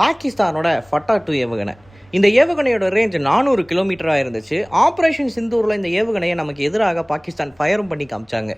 பாகிஸ்தானோட ஃபட்டா டூ ஏவுகணை. இந்த ஏவுகணையோட ரேஞ்ச் நானூறு கிலோமீட்டராக இருந்துச்சு. ஆப்ரேஷன் சிந்தூரில் இந்த ஏவுகணையை நமக்கு எதிராக பாகிஸ்தான் ஃபயரும் பண்ணி காமிச்சாங்க.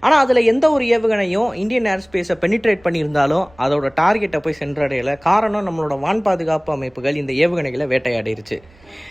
ஆனால் அதில் எந்த ஒரு ஏவுகணையும் இந்தியன் ஏர் ஸ்பேஸை பெனிட்ரேட் பண்ணியிருந்தாலும் அதோட டார்கெட்டை போய் சென்றடையல. காரணம் நம்மளோட வான் பாதுகாப்பு அமைப்புகள் இந்த ஏவுகணைகளை வேட்டையாடிருச்சு.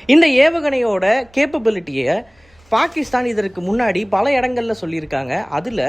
இந்த ஏவுகணையோட கேப்பபிலிட்டியை பாகிஸ்தான் இதற்கு முன்னாடி பல இடங்களில் சொல்லியிருக்காங்க. அதில்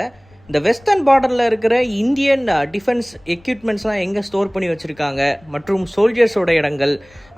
இந்த வெஸ்டர்ன் பார்டரில் இருக்கிற இந்தியன் டிஃபென்ஸ் எக்யூப்மெண்ட்ஸ்லாம் எங்கே ஸ்டோர் பண்ணி வச்சுருக்காங்க? மற்றும் சோல்ஜர்ஸோட இடங்கள்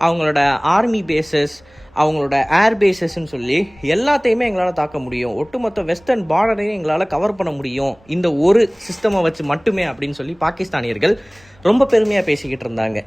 அவங்களோட ஆர்மி பேசஸ் அவங்களோட ஏர் பேசஸ்ன்னு சொல்லி எல்லாத்தையுமே எங்களால் தாக்க முடியும். ஒட்டுமொத்த வெஸ்டர்ன் பார்டரையும் எங்களால் கவர் பண்ண முடியும். இந்த ஒரு சிஸ்டமை வச்சு மட்டுமே அப்படின்னு சொல்லி பாகிஸ்தானியர்கள் ரொம்ப பெருமையாக பேசிக்கிட்டு இருந்தாங்க.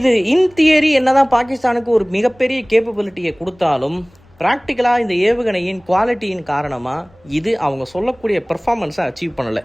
இது இன் தியரி என்னதான் பாகிஸ்தானுக்கு ஒரு மிகப்பெரிய கேப்பபிலிட்டியை கொடுத்தாலும் ப்ராக்டிக்கலாக இந்த ஏவுகணையின் குவாலிட்டியின் காரணமாக இது அவங்க சொல்லக்கூடிய பெர்ஃபார்மன்ஸை அச்சீவ் பண்ணலை.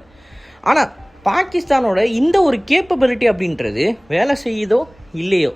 ஆனால் பாகிஸ்தானோட இந்த ஒரு கேப்பபிலிட்டி அப்படின்றது வேலை செய்யுதோ இல்லையோ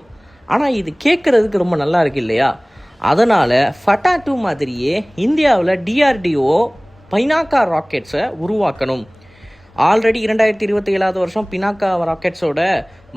ஆனால் இது கேட்குறதுக்கு ரொம்ப நல்லா இருக்கு இல்லையா? அதனால் ஃபட்டா டூ மாதிரியே இந்தியாவில் டிஆர்டிஓ பைனாக்கா ராக்கெட்ஸை உருவாக்கணும். ஆல்ரெடி இரண்டாயிரத்தி இருபத்தி ஏழாவது வருஷம் பினாக்கா ராக்கெட்ஸோட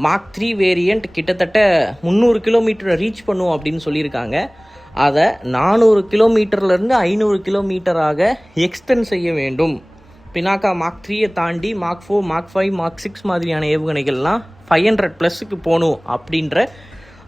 மார்க் த்ரீ வேரியண்ட் கிட்டத்தட்ட முந்நூறு கிலோமீட்டரை ரீச் பண்ணும் அப்படின்னு சொல்லியிருக்காங்க. அதை நானூறு கிலோமீட்டர்லேருந்து ஐநூறு கிலோமீட்டராக எக்ஸ்டெண்ட் செய்ய வேண்டும். பினாக்கா மார்க் த்ரீயை தாண்டி mark four mark five mark six மாதிரியான ஏவுகணைகள்லாம் ஃபைவ் ஹண்ட்ரட் ப்ளஸுக்கு போகணும் அப்படின்ற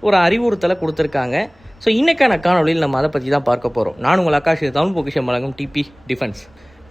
ஒரு அறிவுறுத்தலை கொடுத்துருக்காங்க. ஸோ இன்னைக்கான காணொலியில் நம்ம அதை பற்றி தான் பார்க்க போகிறோம் நான் உங்கள் ஆகாஷ் தமிழ் பொக்கிஷம் வழங்கும் டிபி டிஃபென்ஸ்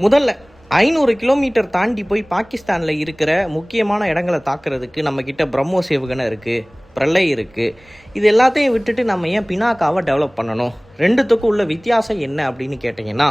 முதல்ல ஐநூறு கிலோமீட்டர் தாண்டி போய் பாகிஸ்தானில் இருக்கிற முக்கியமான இடங்களை தாக்குறதுக்கு நம்ம பிரம்மோஸ் ஏவுகணை இருக்குது பிரளய் இருக்குது இது எல்லாத்தையும் விட்டுட்டு நம்ம ஏன் பினாக்காவை டெவலப் பண்ணணும்? ரெண்டுத்துக்கும் உள்ள வித்தியாசம் என்ன அப்படின்னு கேட்டிங்கன்னா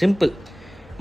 simple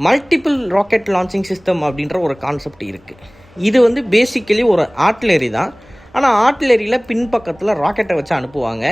multiple rocket launching system அப்படின்ற ஒரு கான்செப்ட் இருக்குது இது வந்து பேசிக்கலி ஒரு ஆர்ட்லரி தான். ஆனால் ஆர்ட்லரியில் பின்பக்கத்தில் ராக்கெட்டை வச்சு அனுப்புவாங்க.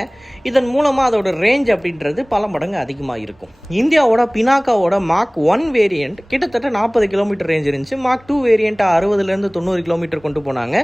இதன் மூலமாக அதோட ரேஞ்ச் அப்படின்றது பல மடங்கு அதிகமாக இருக்கும். இந்தியாவோட பினாக்காவோட மார்க் ஒன் வேரியண்ட் கிட்டத்தட்ட நாற்பது கிலோமீட்டர் ரேஞ்ச் இருந்துச்சு. மார்க் டூ வேரியண்ட்டை அறுபதுலேருந்து தொண்ணூறு கிலோமீட்டர் கொண்டு போனாங்க.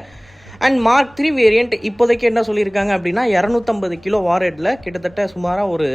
அண்ட் மார்க் த்ரீ வேரியண்ட் இப்போதைக்கு என்ன சொல்லியிருக்காங்க அப்படின்னா இரநூத்தம்பது கிலோ வாரேட்டில் கிட்டத்தட்ட சுமாராக ஒரு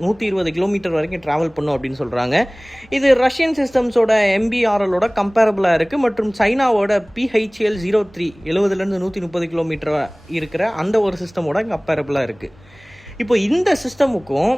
நூற்றி இருபது கிலோமீட்டர் வரைக்கும் ட்ராவல் பண்ணும் அப்படின்னு சொல்கிறாங்க இது ரஷ்யன் சிஸ்டம்ஸோட எம்பிஆர்எலோட கம்பேரபிளாக இருக்குது மற்றும் சைனாவோட பிஹெச்எல் ஜீரோ த்ரீ எழுபதுலேருந்து நூற்றி முப்பது கிலோமீட்டர் இருக்கிற அந்த ஒரு சிஸ்டமோட கம்பேரபிளாக இருக்குது இப்போ இந்த சிஸ்டமுக்கும்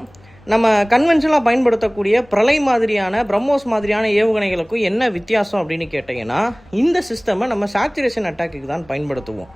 நம்ம கன்வென்ஷனலாக பயன்படுத்தக்கூடிய பிரலை மாதிரியான பிரம்மோஸ் மாதிரியான ஏவுகணைகளுக்கும் என்ன வித்தியாசம் அப்படின்னு கேட்டிங்கன்னா இந்த சிஸ்டமை நம்ம சேச்சுரேஷன் அட்டாக்குக்கு தான் பயன்படுத்துவோம்.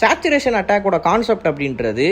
சேச்சுரேஷன் அட்டாக்கோட கான்செப்ட் அப்படின்றது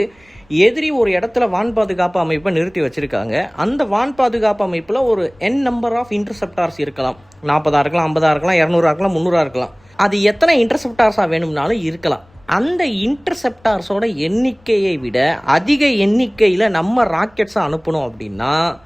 எதிரி ஒரு இடத்துல வான் பாதுகாப்பு அமைப்பை நிறுத்தி வச்சுருக்காங்க. அந்த வான் பாதுகாப்பு அமைப்பில் ஒரு என் நம்பர் ஆஃப் இன்டர்செப்டார்ஸ் இருக்கலாம். நாற்பதா இருக்கலாம் ஐம்பதா இருக்கலாம் இரநூறா இருக்கலாம் முந்நூறா இருக்கலாம். அது எத்தனை இன்டர்செப்டார்ஸாக வேணும்னாலும் இருக்கலாம். அந்த இன்டர்செப்டார்ஸோட எண்ணிக்கையை விட அதிக எண்ணிக்கையில் நம்ம ராக்கெட்ஸை அனுப்பணும் அப்படின்னா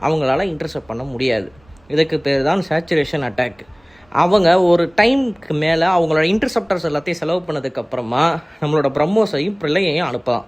அவங்களால இன்டர்செப்ட் பண்ண முடியாது. இதுக்கு பேர் தான் சேச்சுரேஷன் அட்டாக் அவங்க ஒரு டைம்க்கு மேலே அவங்களோட இன்டர்செப்டர்ஸ் எல்லாத்தையும் செலவு பண்ணதுக்கப்புறமா நம்மளோட பிரம்மோஸையும் பிரளையையும் அனுப்பலாம்.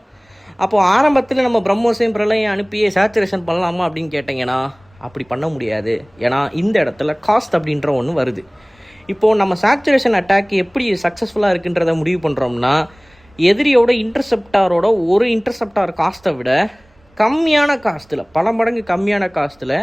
அப்போது ஆரம்பத்தில் நம்ம பிரம்மோஸையும் பிரளையும் அனுப்பியே சேச்சுரேஷன் பண்ணலாமா அப்படின்னு கேட்டிங்கன்னா அப்படி பண்ண முடியாது. ஏன்னா இந்த இடத்துல காஸ்ட் அப்படின்ற ஒன்று வருது. இப்போது நம்ம சேச்சுரேஷன் அட்டாக் எப்படி சக்ஸஸ்ஃபுல்லாக இருக்குன்றத முடிவு பண்ணுறோம்னா எதிரியோட இன்டர்செப்டாரோட ஒரு இன்டர்செப்டார் காஸ்ட்டை விட கம்மியான காஸ்ட்டில் பல மடங்கு கம்மியான காஸ்ட்டில்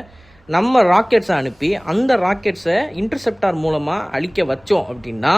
நம்ம ராக்கெட்ஸை அனுப்பி அந்த ராக்கெட்ஸை இன்டர்செப்டார் மூலமாக அழிக்க வச்சோம் அப்படின்னா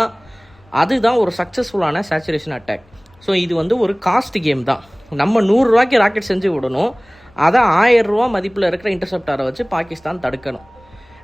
அதுதான் ஒரு சக்ஸஸ்ஃபுல்லான சேச்சுரேஷன் அட்டாக் ஸோ இது வந்து ஒரு காஸ்ட் கேம் தான். நம்ம நூறுரூவாய்க்கு ராக்கெட் செஞ்சு விடணும். அதை ஆயிரம் ரூபா மதிப்பில் இருக்கிற இன்டர்செப்டாரை வச்சு பாகிஸ்தான் தடுக்கணும்.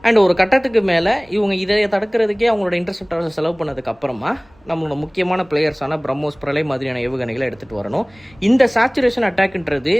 அண்ட் ஒரு கட்டத்துக்கு மேலே இவங்க இதை தடுக்கிறதுக்கே அவங்களோட இன்டர்செப்டர்ஸை செலவு பண்ணதுக்கு அப்புறமா நம்மளோட முக்கியமான பிளேயர்ஸான பிரம்மோஸ் பிரலை மாதிரியான ஏவுகணைகளை எடுத்துகிட்டு வரணும். இந்த சேச்சுரேஷன் அட்டாக்ன்றது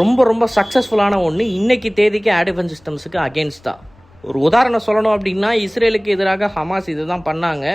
ரொம்ப ரொம்ப சக்ஸஸ்ஃபுல்லான ஒன்று இன்றைக்கி தேதிக்கு ஆடிஃபன் சிஸ்டம்ஸுக்கு அகேன்ஸ்ட் தான். ஒரு உதாரணம் சொல்லணும் அப்படின்னா இஸ்ரேலுக்கு எதிராக ஹமாஸ் இதுதான் பண்ணாங்க.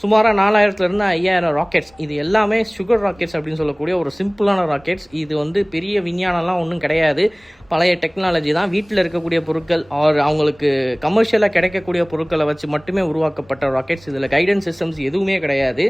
சுமாராக நாலாயிரத்துலேருந்து ஐயாயிரம் ராக்கெட்ஸ் இது எல்லாமே சுகர் ராக்கெட்ஸ் அப்படின்னு சொல்லக்கூடிய ஒரு சிம்பிளான ராக்கெட்ஸ் இது வந்து பெரிய விஞ்ஞானம்லாம் ஒன்றும் கிடையாது. பழைய டெக்னாலஜி தான். வீட்டில் இருக்கக்கூடிய பொருட்கள் ஆர் அவங்களுக்கு கமர்ஷியலாக கிடைக்கக்கூடிய பொருட்களை வச்சு மட்டுமே உருவாக்கப்பட்ட ராக்கெட்ஸ் இதில் கைடன்ஸ் சிஸ்டம்ஸ் எதுவுமே கிடையாது.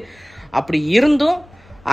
அப்படி இருந்தும்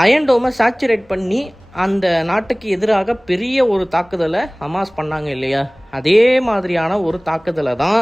அயன்டோமை சாச்சுரேட் பண்ணி அந்த நாட்டுக்கு எதிராக பெரிய ஒரு தாக்குதலை ஹமாஸ் பண்ணாங்க இல்லையா? அதே மாதிரியான ஒரு தாக்குதலை தான்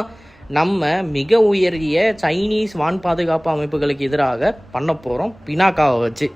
நம்ம மிக உயரிய சைனீஸ் வான் பாதுகாப்பு அமைப்புகளுக்கு எதிராக பண்ண போகிறோம் பினாக்காவை வச்சு.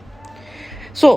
ஸோ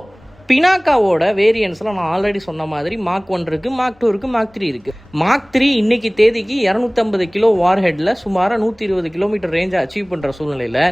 பினாக்காவோட வேரியன்ஸில் நான் ஆல்ரெடி சொன்ன மாதிரி மார்க் ஒன் இருக்குது மார்க் டூ இருக்குது மார்க் த்ரீ இருக்குது மார்க் த்ரீ இன்னைக்கு தேதிக்கு இரநூத்தம்பது கிலோ வார் ஹெட்டில் சுமாராக நூற்றி இருபது கிலோமீட்டர் ரேஞ்சை அச்சீவ் பண்ணுற சூழ்நிலையில்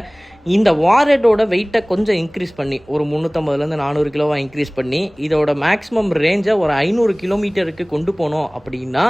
இந்த வார் ஹெட்டோட வெயிட்டை கொஞ்சம் இன்க்ரீஸ் பண்ணி ஒரு முந்நூற்றம்பதுலேருந்து நானூறு கிலோவாக இன்க்ரீஸ் பண்ணி இதோட மேக்ஸிமம் ரேஞ்சை ஒரு ஐநூறு கிலோமீட்டருக்கு கொண்டு போனோம் அப்படின்னா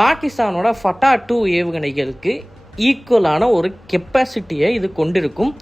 பாகிஸ்தானோட ஃபட்டா டூ ஏவுகணைகளுக்கு ஈக்குவலான ஒரு கெப்பாசிட்டியை இது கொண்டிருக்கும்.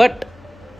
பட்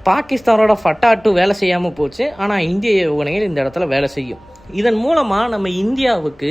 பாகிஸ்தானோட ஃபட்டா டூ வேலை செய்யாமல் போச்சு. ஆனால் இந்திய ஏவுகணைகள் இந்த இடத்துல வேலை செய்யும். இதன் மூலமாக நம்ம இந்தியாவுக்கு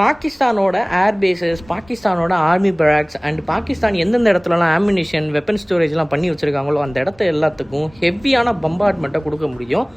பாகிஸ்தானோட ஏர்பேசஸ் பாகிஸ்தானோட ஆர்மி பராக்ஸ் அண்ட் பாகிஸ்தான் எந்தெந்த இடத்துலலாம் ஆம்யூனிஷன் வெப்பன் ஸ்டோரேஜ்லாம் பண்ணி வச்சுருக்காங்களோ அந்த இடத்த எல்லாத்துக்கும் ஹெவியான பம்பார்ட்மெண்ட்டை கொடுக்க முடியும்.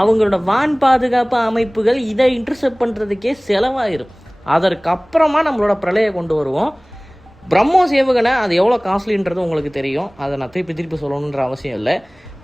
அவங்களோட வான் பாதுகாப்பு அமைப்புகள் இதை இன்டர்செப்ட் பண்ணுறதுக்கே செலவாயிரும். அதற்கப்புறமா நம்மளோட பிரளையை கொண்டு வருவோம். பிரம்மோஸ் ஏவுகணை அது எவ்வளோ காஸ்ட்லின்றது உங்களுக்கு தெரியும். அதை நான் திருப்பி திருப்பி சொல்லணுன்ற அவசியம் இல்லை.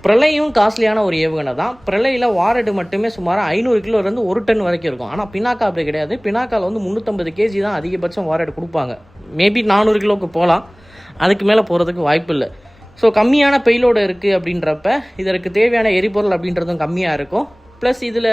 பிரளையும் காஸ்ட்லியான ஒரு ஏவுகணை தான். பிரளையில் வாரடு மட்டுமே சுமார் ஐநூறு கிலோலேருந்து ஒரு டன் வரைக்கும் இருக்கும். ஆனால் பினாக்கா அப்படி கிடையாது. பினாக்காவில் வந்து முந்நூற்றம்பது கேஜி தான் அதிகபட்சம் வாரடு கொடுப்பாங்க. மேபி நானூறு கிலோவுக்கு போகலாம். அதுக்கு மேலே போகிறதுக்கு வாய்ப்பு இல்லை. ஸோ கம்மியான பெயிலோடு இருக்குது அப்படின்றப்ப இதற்கு தேவையான எரிபொருள் அப்படின்றதும் கம்மியாக இருக்கும். ப்ளஸ் இதில்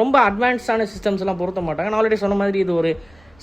ரொம்ப அட்வான்ஸ்டான சிஸ்டம்ஸ்லாம் பொருத்த மாட்டாங்க. நான் ஆல்ரெடி சொன்ன மாதிரி இது ஒரு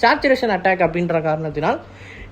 சேச்சுரேஷன் அட்டாக் அப்படின்ற காரணத்தினால்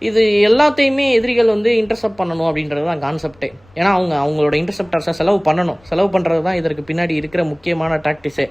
இது எல்லாத்தையுமே எதிரிகள் வந்து இன்டர்செப்ட் பண்ணணும் அப்படின்றது தான் கான்செப்டே ஏன்னா அவங்க அவங்களோட இன்டர்செப்டர்ஸை செலவு பண்ணணும். செலவு பண்ணுறது தான் இதற்கு பின்னாடி இருக்கிற முக்கியமான டாக்டிஸே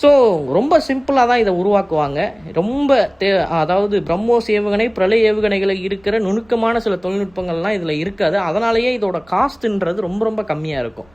ஸோ ரொம்ப சிம்பிளாக தான் இதை உருவாக்குவாங்க. ரொம்ப தே அதாவது பிரம்மோஸ் ஏவுகணை பிரளய ஏவுகணைகளை இருக்கிற நுணுக்கமான சில தொழில்நுட்பங்கள்லாம் இதில் இருக்காது. அதனாலேயே இதோட காஸ்ட்டுன்றது ரொம்ப ரொம்ப கம்மியாக இருக்கும்.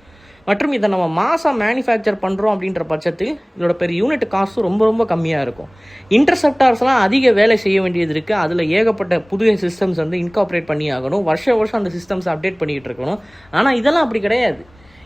மற்றும் இதை நம்ம மாதம் மேனுஃபேக்சர் பண்ணுறோம் அப்படின்ற பட்சத்தில் இதோட பெரிய யூனிட் காஸ்ட்டும் ரொம்ப ரொம்ப கம்மியாக இருக்கும். இன்டர்செப்டார்ஸ்லாம் அதிக வேலை செய்ய வேண்டியது இருக்குது அதில் ஏகப்பட்ட புதிய சிஸ்டம்ஸ் வந்து இன்காப்ரேட் பண்ணி ஆகணும். வருஷ வருஷம் அந்த சிஸ்டம்ஸ் அப்டேட் பண்ணிக்கிட்டு இருக்கணும். ஆனால் இதெல்லாம் அப்படி கிடையாது.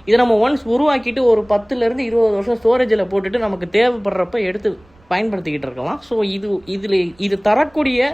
இதை நம்ம ஒன்ஸ் உருவாக்கிட்டு ஒரு பத்துலேருந்து இருபது வருஷம் ஸ்டோரேஜில் போட்டுட்டு நமக்கு தேவைப்படுறப்ப எடுத்து பயன்படுத்திக்கிட்டு இருக்கலாம். ஸோ இது இதில் இது தரக்கூடிய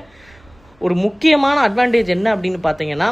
ஒரு முக்கியமான அட்வான்டேஜ் என்ன அப்படின்னு பார்த்தீங்கன்னா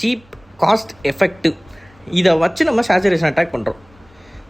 சீப் காஸ்ட் எஃபெக்டிவ் இதை வச்சு நம்ம சேச்சுரேஷன் அட்டாக் பண்ணுறோம்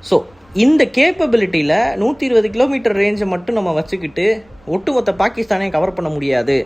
ஸோ இந்த கேப்பபிலிட்டியில் நூற்றி இருபது கிலோமீட்டர் ரேஞ்சை மட்டும் நம்ம வச்சுக்கிட்டு ஒட்டுமொத்த பாகிஸ்தானையும் கவர் பண்ண முடியாது.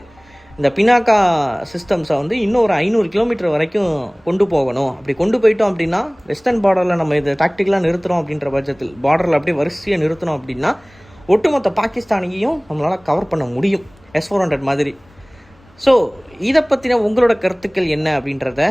இந்த பினாக்கா சிஸ்டம்ஸை வந்து இன்னும் ஒரு ஐநூறு கிலோமீட்டர் வரைக்கும் கொண்டு போகணும். அப்படி கொண்டு போயிட்டோம் அப்படின்னா வெஸ்டர்ன் பார்டரில் நம்ம இதை டாக்டிக்கலாக நிறுத்துகிறோம் அப்படின்ற பட்சத்தில் பார்டரில் அப்படியே வரிசையாக நிறுத்தணும் அப்படின்னா ஒட்டுமொத்த பாகிஸ்தானையும் நம்மளால் கவர் பண்ண முடியும். எஸ் ஃபோர் ஹண்ட்ரட் மாதிரி. ஸோ இதை பற்றின உங்களோட கருத்துக்கள் என்ன அப்படின்றத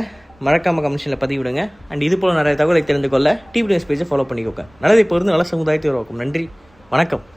மறக்காம கமிஷனில் பதிவிடுங்க. அண்ட் இது போல் நிறைய தகவலை தெரிந்து கொள்ள டிவி நியூஸ் பேஜை ஃபாலோ பண்ணிக்கோங்க. நல்லது இப்போ இருந்து நல்ல சமுதாயத்தை உருவாக்கும். நன்றி. வணக்கம்.